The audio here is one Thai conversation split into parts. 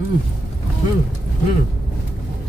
อืมอืมอืม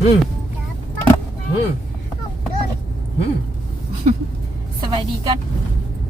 อืมอืมอืมสบายดีกัน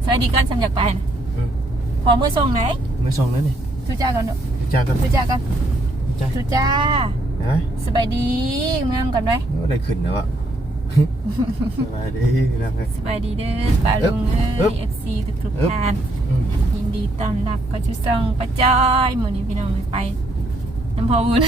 สบายดีกันสำอยากไปนะอืมพอเมื่อส่งไหนไม่ส่งแล้วนี่ทุจ้ากันเนอะจ้ากันทุจ้ากันจ้าทุจ้าเฮ้ยสบายดีงามกันไหมไม่ได้ขึ้นแล้วอะสบายดีนะครับสบายดีเด้อป้าลุงเอ้อึ๊ยบเอฟซีทุกอึ๊ๆบท่านอืมยินดีต้อนรับก็ชื่อซองป้าจ้อยมือนี้พี่น้องไป น้ำพอวุ้น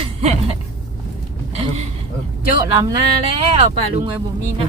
เอิบโจ๊ะลำหน้าแล้วป้าลุงเอ้ยบุมีน้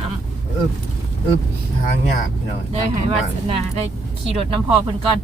เอิบเอิบทางยากพี่น้องำได้หายวาสนาได้ขี่รถน้ำพอเพิ่นก่อน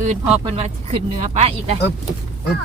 อื่นพอเพิ่นว่าสิขึ้นเหนือป้าอีกเลยเอิบเอิบ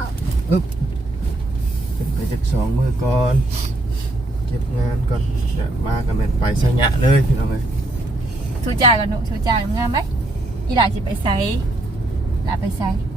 เอิบเป็นไปจากสองมือก่อน เก็บงานก่อนจะมากันเป็นไปสัญญะเลยพี่น้องเลยทุจ้ากันหนูทุจ้างามไหมอีหลาสิไปไสหลาไปไสอืมตะ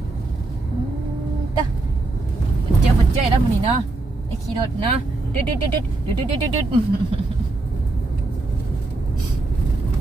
เจ้าปัจเจ้ยแล้วมือนี้เนาะไอ้ขี่รถเนาะดึดดึดดึดดึดดึดดึดดึดดึด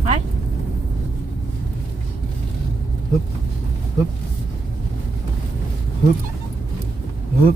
ไปฮึบฮึบฮึบฮึบ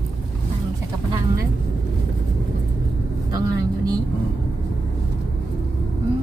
นั่งใส่กับพนังนะต้องนั่งอยู่นี้อืมอืม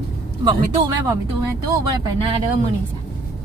บอกไม่ตู้แม่บอกไม่ตู้แม่ตู้บ่ได้ไปหน้าเด้อมือนี้จ้ะ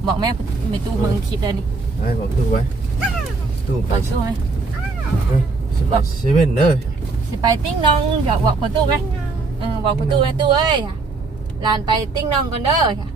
บอกแม่ไม่ตู้เมืองคิดเลยนี่ไอ้บอกตู้ไว้ตู้ไปบอกตู้ไหมเอ้ย สบายเซเว่นเด้อสิไปติ้งน้องอยากบอกประตูไหมเออบอกประตูแม่ตู้เอ้ยจ้ะลานไปติ้งน้องกันเด้อจ้ะ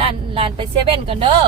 ลานลานไปเซเว่นกันเด้อ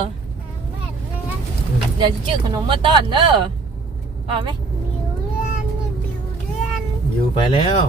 เดี๋ยวจะจื้อขนมมาต้อนเด้อเอาไหมอยู่ไปแล้ว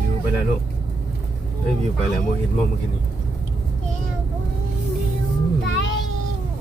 อยู่ไปแล้วลูกเอ้ยอยู่ไปแล้วโมเห็นมองเมื่อกี้นี้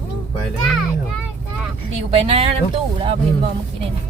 อยู่ไปแล้ว ดิวไปหน้าน้ำตู้แล้วเอาไปเห็นบอเมื่อกี้นี่นะ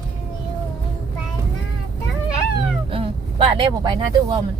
อืมเออบ้านเด้ผมไปหน้าตู้ว่ามัน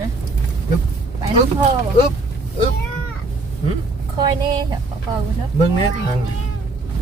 ฮะอึ๊บ ไปน้ำพ่อบอกอึ๊บอึ๊บหืมคอยแน่เถอะพ่อพ่อคุณเนาะเบิ้งแน่ทาง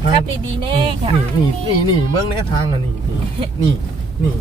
ทางขับดีๆแน่ค่ะนี่นี่นี่นี่เบิ้งแน่ทางอะนี่นี่นี่นี่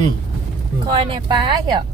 นี่คอยในป้าเถอะ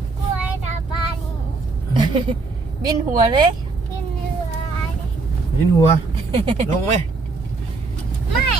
บินหัวเลยยินหัว ลงไหม ไม่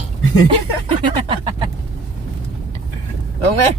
đúng không em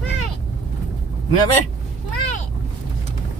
ไม่ เมื่อยไหมไม่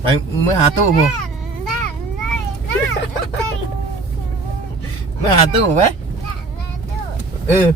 ไปเมื่อหาตู้ผม Đạn, đạn, đạn, đạn, đạn, เมื่อหาตู้ผมไหม đạn là đủ. เออ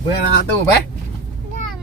เมื่อหาตู้ไหม Đạn,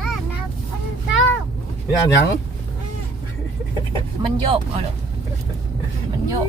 đạn là con tôm. ย่านหยังมันโยกเอาลูกมันโยก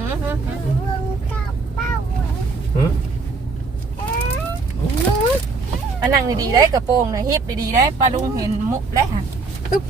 Ừ, con อ๊ะอันนั่งดีๆได้กระโปรงนะฮิปดีๆได้ปลาลุงเห็นมุกแล้วค่ะอึ๊บ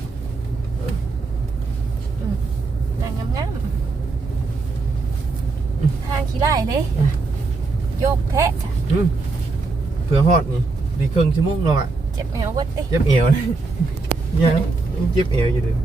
อืมนั่งงามๆทางขี้ไล่เลยโยกแทะจ้ะอืมเผื่อฮอดนี่ดีครึ่งชั่วโมงแล้วอะเจ็บแมววัดดิเจ็บเอวเลยยังยังเจ็บเอวอยู่เลย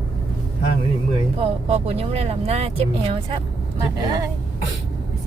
ทางนี้นี่เมื่อย พอพอคุณยุ่งเลยลำหน้าเจ็บเอวซับมาเอ้ยเ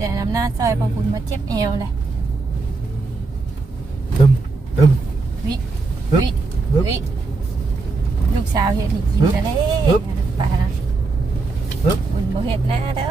สียลำหน้าซอยพอคุณมาเจ็บเอวเลยตึมตึมวิฮึบวิฮึบวิลูกสาวเฮ็ดให้กินกันเลยฮึบป่านะฮึบบุญบ่เฮ็ดนะเด้อ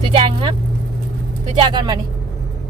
ตุจังนะตุจังก่อนมานี่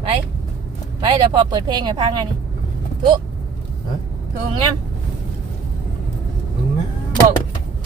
ไปไปเดี๋ยวพอเปิดเพลงให้พังไงนี่ทุฮะทุงาม มึงนะ บอก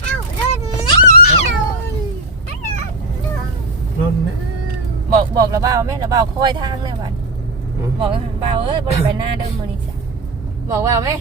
เอ้าเดินแล้ว นนนะ บอกบอกระเบ้าแม่ระเบ้าคอยทางเนี่ยบัดอืมบอกเบาเอ้ยบ่ได้ไปหน้าเดิมมื้อนี้จ้ะบอกว่าแม่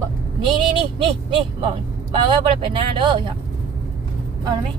บอกนี่นี่นี่นี่นี่บอกเบาเอ้ยบ่ได้ไปหน้าเด้อเหรอเอาแล้วไหม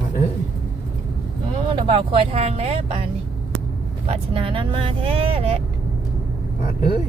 มาเอ้ยอือเดี๋ยวเบาคอยทางแล้วป่านนี้ปัชนานั้นมาแท้แหละมาเอ้ย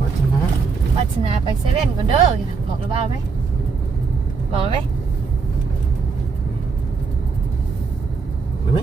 มาชนะปัชนาไปเซเว่นก่อนเด้อบอกระเบ้าไหมบอกไหม เห็น ไหม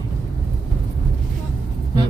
อืม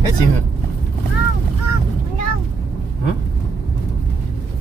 เฮ้ยจริงเหรอห้องห้องลง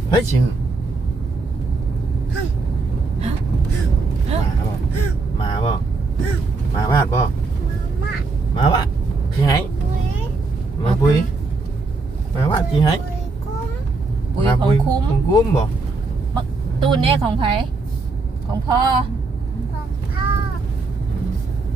เฮ้ยจริงเหรอมาบ่มาบ่ มาบ้านบ่ มามาบ้านที่ไหนปุ้ยมาปุยมาบ้านที่ไหนปุ้ยปุ๋ยของกุ้มมาปุยคุ้มของคุ้มบ่ตูนเนี่ยของไผของพ่อของพ่อ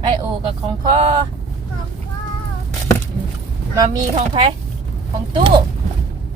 ไอโอกับของพ่อของพ่อมามีของใครของตู้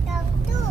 ของตู้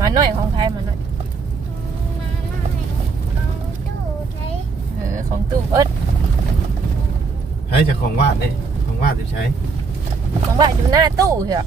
มาหน่อยของใครมาหน่อยมาหน่อยของตู้ใช้เออของตู้เอิดใช้จากของวาดเลยของวาดจะใช้ของว่าอยู่หน้าตู้เหรอ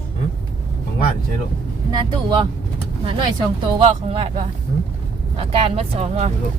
ของวาดจะใช้ลูกหน้าตู้บ่มาหน่อยสองตัวบ่ของวาดบ่หืมอาการมาสองบ่ลูก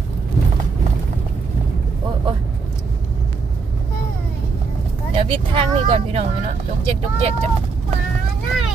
โอ้ยโอ้ย เดี๋ยววิดทางนี่ก่อนพี่น้องเนาะจกเจ็กจกเจ็กจะมาหน่อย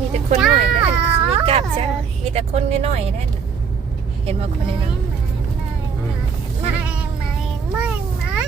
มีแต่คนน้อยนะมีกราบจังมีแต่คนน้อยๆนั่นน่ะเห็นบ่คนน้อยไม่ไม่ไม่ไม่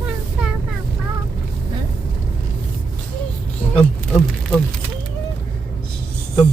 ป้าป้าป้าๆนะอึมอึมอึมตึม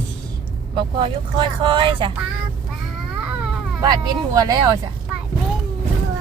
บอกพ่ออยุค่อยๆจ้ะป้าป้า บาดบินหัวแล้วจ้ะป้าเป็นหัว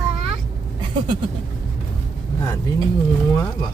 หานพี่นี่งัวบ่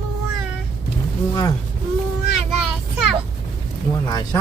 มัวงัวมัวได้สับงัวหลายซ้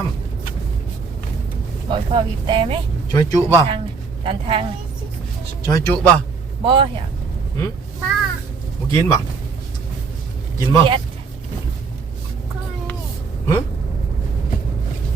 บอกพ่อบีบแต่ไหมำช่วยจุบ่ทางตันทางช่วยจุบ่บ่เหี่ยป้าบ่กินบ่กินบ่เลียดคน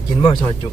กินบ่ช่วยจุ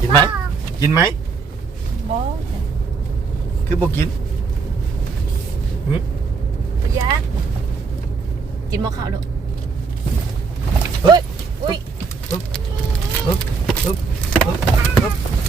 กินไหม กินไหมบ่จ้ะคือบ่กินบ่อยากกินบ่ข้าวลูกเฮ้ยอุ้ยอึ๊บอึ๊บอึ๊บ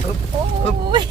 อึ๊บโอ้ย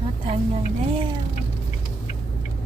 หดทางใหญ่แล้ว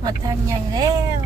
หดทางใหญ่แล้ว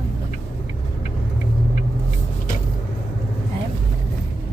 ไหน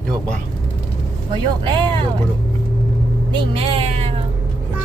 โยกบ่บ่โยกแล้วโยกบ่ลูกนิ่งแน่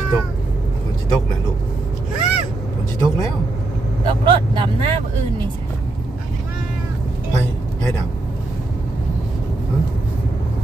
ฝนสิตกฝนสิตกนะลูกฝนสิตกแล้วตกรถดำหน้าบ่อื่นนี่จ้ะไฟไฟดับ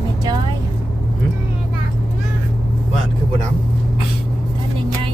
ไม่จ้อยบ้านคือบ่น้ท่านใหญ่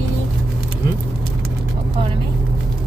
ำหืมๆพอแล้วไหม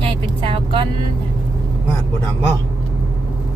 ใหญ่เป็นสาวก้อนจ้ะบ้านบ่ดำบ่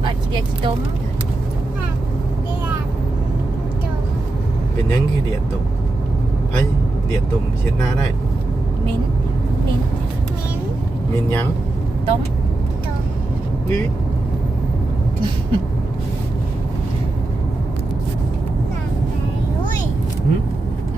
บาดขี้เดียดขี้ต้มเป็นหยังคือเดียดตกไฟ เดียดตมเช็ดหน้าได้ มิ้นมิ้นมีนหยังต้มนี่หืม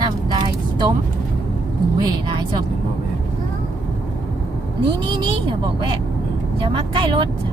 น้ำลายขี้ต้มเว่ลายจบเป็นบ่แม่นี่นี่นี่อย่าบอกแว่อย่ามาใกล้รถจ้ะ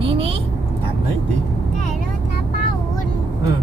นี่นี่ตามได้ดิเออ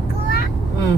เออ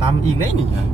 ตามอีกได้นี่ฮะ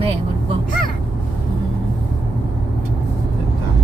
แม่คนบอกอืมเดี๋ยวตาม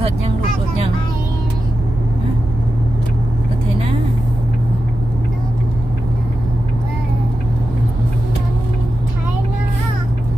รถยังลูกรถยังรถไถนา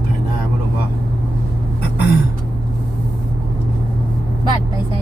ถ่ายหน้าบ่ลูกบ่ บัตรไปใส่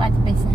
บัตรจะไปใส่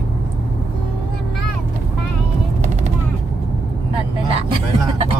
บัตรไปละ ไปละบ่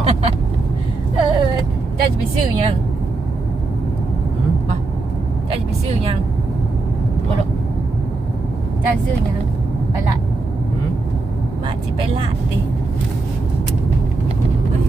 เออเจ้าจะไปซื้อยัง หืม เจ้าจะไปซื้อยังบ่ลูกเจ้าซื้อยังไปละหืมมาจิไปลาดดิเอ้ย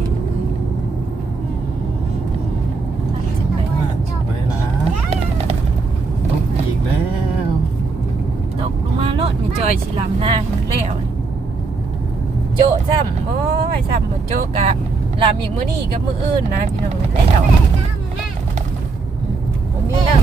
ลาดสิไปมาสิไปละตกอีกแล้วตกลงมาโลดมีจอยชิลำหน้ามันแล้วโจะซ้ำโอ้ยซ้ำหมดโจะกะลำอีกมื้อนี้กับมื้ออื่นนะพี่น้องแล้วผมมีแล้ว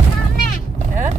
เออ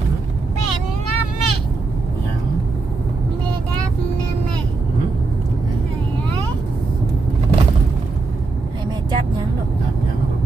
ยังหืม ให้แม่จับหยังลูก จับยังลูก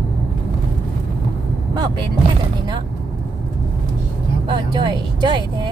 เบ้าเป็นแค่เดี๋ยวนี้เนาะจับเบ้าจ้อยจ้อยแท้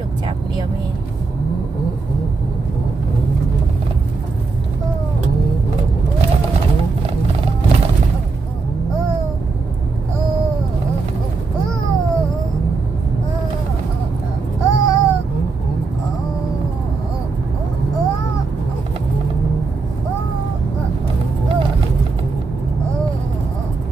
ลูกจับเดียวแม่โอ้โอ้โอ้โอ้โอ้โอ้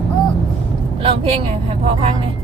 โอ้ ลองเพลงไงให้พ่อฟังหน่อย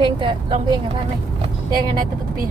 เพลงจะลองเพลงกับบ้างไหมเพลงอะไรตะปุตะปี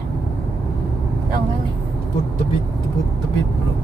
ลองบ้างไหมปุตตะปุตตะปิดลูก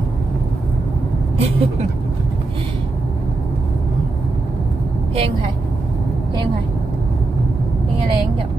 เพลงใครเพลงใครเพลงอะไรอย่างเงี้ย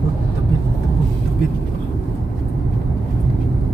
ปุตตะปิดตะปุตตะปิด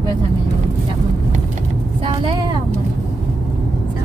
เบอร์ทางไหนจับมันเศร้าแล้วมันเศร้า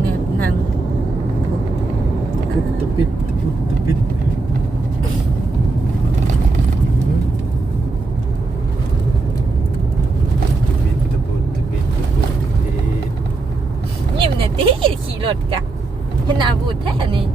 เงียบนั่ง ปุตตะปิดตะปุตตะปิดปิดตปุตตปิดตปุตตปิดยิ้มเนี่ยตีขี่รถกะเห็นหน้าบูดแท้นี่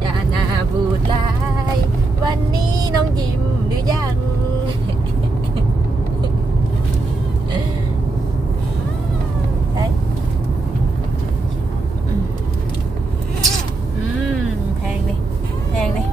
อย่านาบูดลาย วันนี้น้องยิ้มหรือยัง ใช่อืมอืมแพงเลยแพงเลย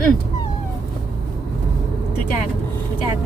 อืมทุจานทุจาน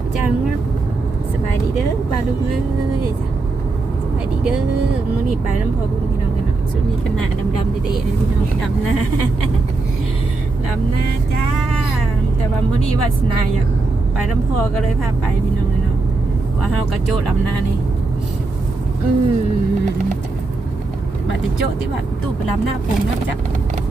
ทุจานงามสบายดีเด้อบา ลูกเอ้ยจ้ะสบายดีเด้อมื้อนี้ไปน้ำพอบุญพี่น้องกันเนาะส่วนนี้ขนาดดำๆเด็ดๆพี่น้องดำหน้าดำหน้าจ้า แต่ว่ามื้อนี้วาสนาอยากไปน้ำพอก็เลยพาไปพี่น้องเลยเนาะว่าเฮากระโจดดำหน้านี่อืมบาดจะโจะที่ว่าตู้ไปรับหน้าผมนะจ๊ะ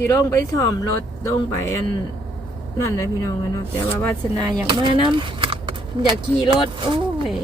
พอบุญชิลงไปถ่อมรถลงไปอันนั่นเลยพี่น้องกันเนาะแต่ว่าวาสนาอยากมานำอยากขี่รถโอ้ย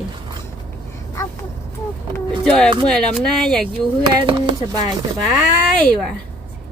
เอาปุ๊บปุ๊บปุ๊บจอยเมื่อยลำหน้าอยากอยู่เพื่อนสบายสบายว่ะ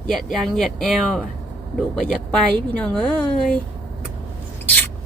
เหยียดยางเหยียดแอวว่ะลูกไปอยากไปพี่น้องเอ้ย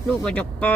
ลูกไปอยากไป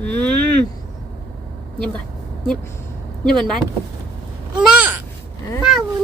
อืมยิ้มก่อนยิ้มยิ้มเหมือนบ้านแม่ฮะป้าบุญ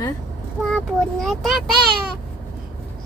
ฮะ ป้าบุญนะเจ๊เด้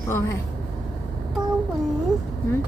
พอให้ป้าบุญหืม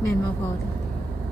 แม่นมาพอเถอะ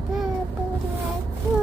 ป้าบุญนะคือ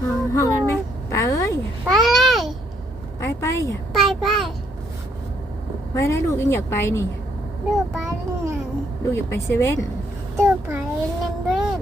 ห้องห้องนั้นไหมไปเอ้ย ไปเลยไปไปอะไปไปไปได้ลูกยังอยากไปนี่ ดูไปนั่นลูกอยากไปเซเว่นดูไปนั่นเบ้น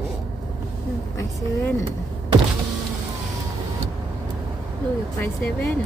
ลูกไปเซเว่นลูกอยากไปเซเว่น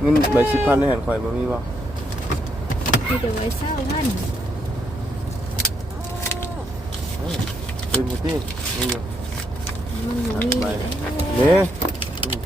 เงินใบสิบพันในหันข่อยบ่มีบ่มีแต่ไว้เศร้าพันเป็นบ่ตินี่อยู่มันบ่มีไปแล้วเด้อืม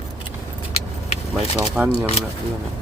ใบสองพันยังนะเรื่องนะ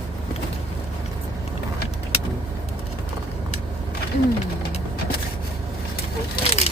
อืม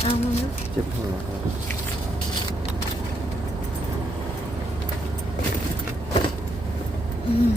เอามาเนาะเจ็บหัวอืม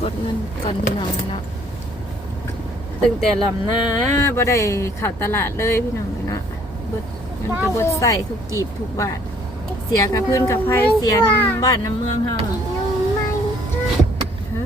กดเงินก่อนพี่น้องเนาะตั้งแต่ลำหน้าบ่ได้เข้าตลาดเลยพี่น้องเนาะเบิดเงินกระบดใส่ทุกกีบทุกบาท เสียกับพื้นกับไพ่เสียน้ำบ้านน้ำเมืองเฮาน้ำมันฮะ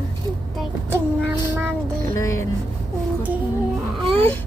แต่กินน้ำมันดีก็เลยอันดี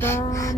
ตอน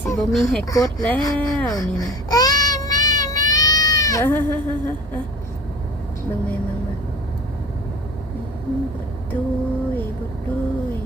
สิบ่มีให้กดแล้วนี่นะเอ้ยแม่แม่ เฮ้ยเฮ้ยเฮ้ยเฮ้ยเฮ้ยเฮ้ยเบิ่งแม่เบิ่งเบิ่งบดด้วยบดด้วย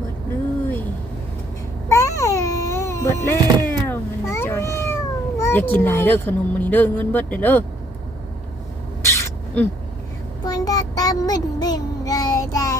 บดด้วย เบ้ เบิดแล้วเงินจอย อย่ากินหลายเด้อขนมมันนี้เด้อเงินเบิดเด้อเด้อบนตาตาบึนบึนเลยได้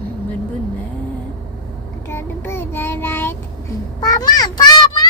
อืมเงินบึ้นแล้วตาบึนบึนเลยได้ป้ามาป้ามา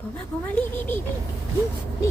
พอมาพอมาดิดิดิดิดิดิ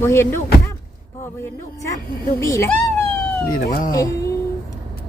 บ่เห็นลูกซ้ำพ่อบ่เห็นลูกซ้ำลูกดีแหละนี่นะว่าเอ๊ะ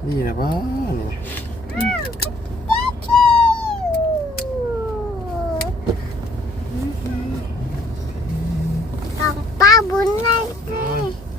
นี่นะว่านี่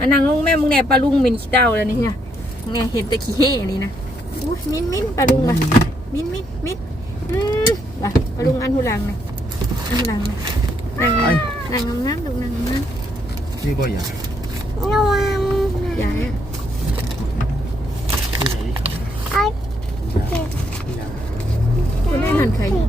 นะมานั่งลงแม่มึงแน่ปลาลุงเป็นขี้เต้าแล้วนี่นะมึงแน่เห็นแต่ขี้เห่นี่นะอุ้ยมิ้นมิ้นปลาลุงมา มิ้นมิ้นมิ้นอืมไปปลาลุงอันหูหลังนะอันหูหลังนะนั่งไอ้นั่งงามๆดูนั่งงามชื่อบ่อยากระวังๆอย่าเนี่ยชื่อไหนไอ้อยากคุณได้หันใครอยู่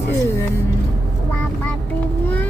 เสื่อนบาบาปีมามาโ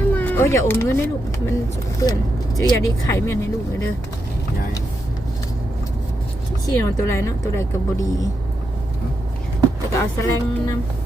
อย่าโอมเงินให้ลูก มันเปื่อนจะอย่าด้ไข่เมียนให้ลูกเลยเด้อยายชี้นอนตัวไรเนาะตัวไรกับบดีแล้ก็เอาแสลงน้ำ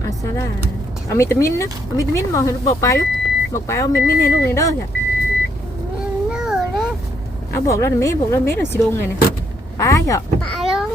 เอาซาลาเอามิตามินนะเอามิตามินบอกให้ลูกบอกไปลูกบอกไปเอามิตามินให้ลูกเลยเด้อจ้ะ เอาบอกแล้วนะแม่บอกแล้วแม่เราสิลงไงเนี่ยไป้าเหรอปลาลง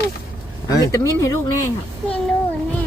เอาเฮ้ยวิตามินให้ลูกแน่เหรอนี่นู่นแน่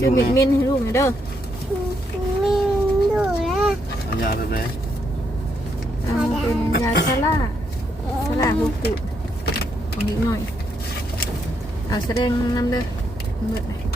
ซื้อวิตามินให้ลูกนี่เด้อมีนู่นแน่เอายาแบบไหนเอาเป็นยาซาร่าซาร่าลูกตุดของนิดหน่อยเอาแสดงนำเด้อเมื่อไหร่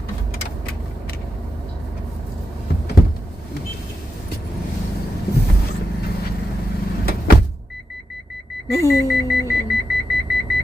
นี่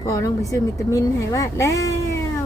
พอลงไปซื้อวิตามินให้ว่าแล้ว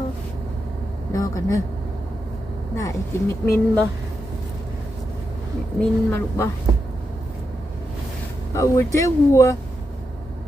รอกันเด้อได้กินวิตามินบ่วิตามินมาลูกบ่เอาหัวเจ๊วัว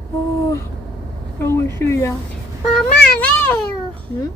โอ้เอาหัวเสือพอมาแล้วหืม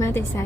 มาแต่ไส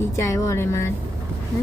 ดีใจบ่อะไรมาเนี่ยฮะ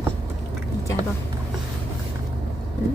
ดีใจบ่หืม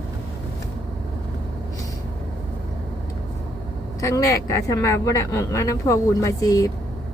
ครั้งแรกก็ทำมาบ่ได้ออกมาน้ำพอวุ่นมาสิ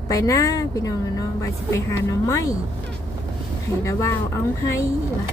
ไปหน้าพี่น้องอะเนบาสิไปหาน้ำไม้ให้ระบาวเอาให้ว่ะ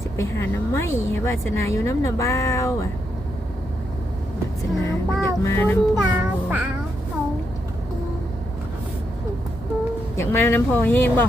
สิไปหาน้ำไม้ให้วาสนาอยู่น้ำระบาวว่ะวาสนาอยากมาน้ำพออยากมาน้ำพอแห้งบ่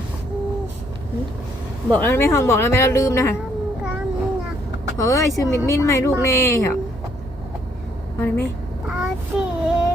บอกแล้วไม่ห้องบอกแล้วไม่เราลืมนะคะเอ้ยซื้อมินมินมาให้ลูกแน่เหรอพอได้ไหม เอาจี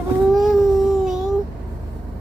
มินมิน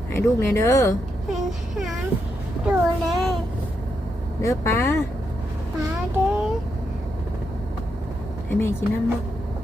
ให้ลูกแน่เด้อให้หาดูเลยเด้อป้าปลาเด้ให้แม่กินน้ำบ่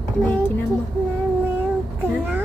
ให้แม่กินน้ำบ่น้ำแมวกินน้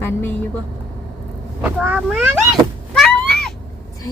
ปันแม่อยู่บ่ำปลามาเลยปลามาใส่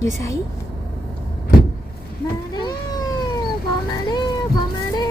อยู่ใส่มาเด้อพอมาเด้อพอมาเด้อ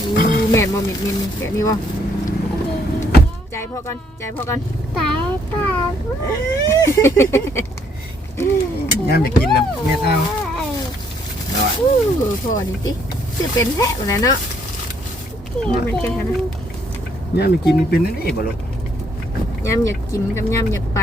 อู้แม่น บ่มิดมินแบบนี้บ่ใจพอกันใจพอกันตายปลาย่ามอยากกินนะเม็ดเอาเอาอะอู้พอนี่ติสิเป็นแท้บ่แล้วเนาะว่ามันแค่นั้นย่ามอยากกินมันเป็นนั่นนี่บ่ลูกยำอยากกินกับยำอยากไป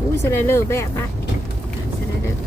อู้สไลเดอร์แบบอะสไลเดอร์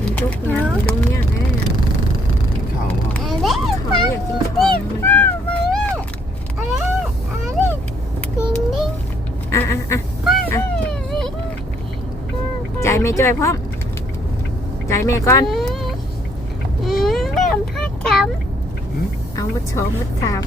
มันทุกยำมันดงยากแน่กินข้าวบ่ อะไรขออยากกินของอะอะอะอะใจแม่จอยพร้อม ใจแม่ก่อนอืมเรื่องผ้าจหืมเอามาชมมาถาม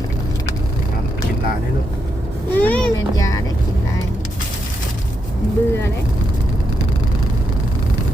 เอากินลาได้ลูกำอืมันเป็นยาได้กินได้เบื่อเลย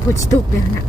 พูดตุกเลยนะ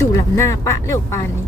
ตู่ลำหน้าปะเร็วปานนี้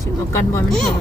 ชื่อเอากันบอลมันหอม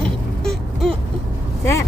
แซ่บ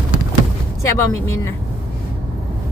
แซ่บบอมิดมินนะ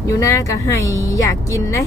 อยู่หน้าก็ให้อยากกินนะ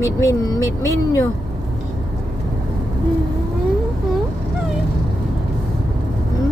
มิดมินมิดมินอยู่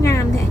งามแท้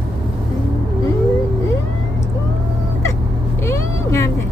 งามแท้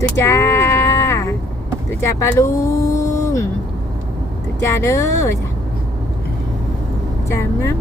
ตุจ้าตุจ้าปลาลุงตุจ้าเด้อจ้ะ จางาม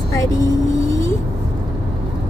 สบายดี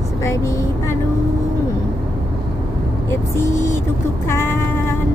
สบายดีป้าลุงเอฟซีทุกทุกท่าน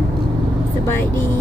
สบายดี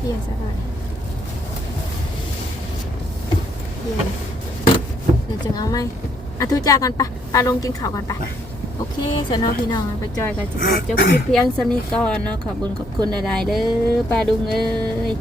เยี่ยสะอาดเยี่ยเดี๋ยวจะเอาไหมอาทุจาก่อนปะปลาลงกินข้าวก่อนปะโอเคสนอพี่น้องไปจอยกันจิจบคลิปเพียงสมิทก่อนเนาะขอบคุณขอบคุณหลายๆเด้อปลาดุงเอ้ย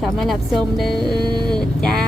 ขับมาหลับสมเด้อจ้า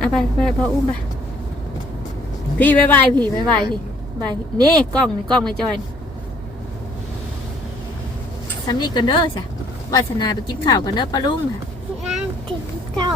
อาะไปไปพออุ้มไปพี่บายบายพี่บายบายพี่บายนี่กล้องนี่กล้องไม่จอย สำนี้กันเด้อจ้ะวาสนาไปกินข้าวกันเด้อปลาลุงค่ะ นั่งถึงเก่า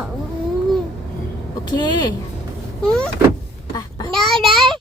โอเค อืม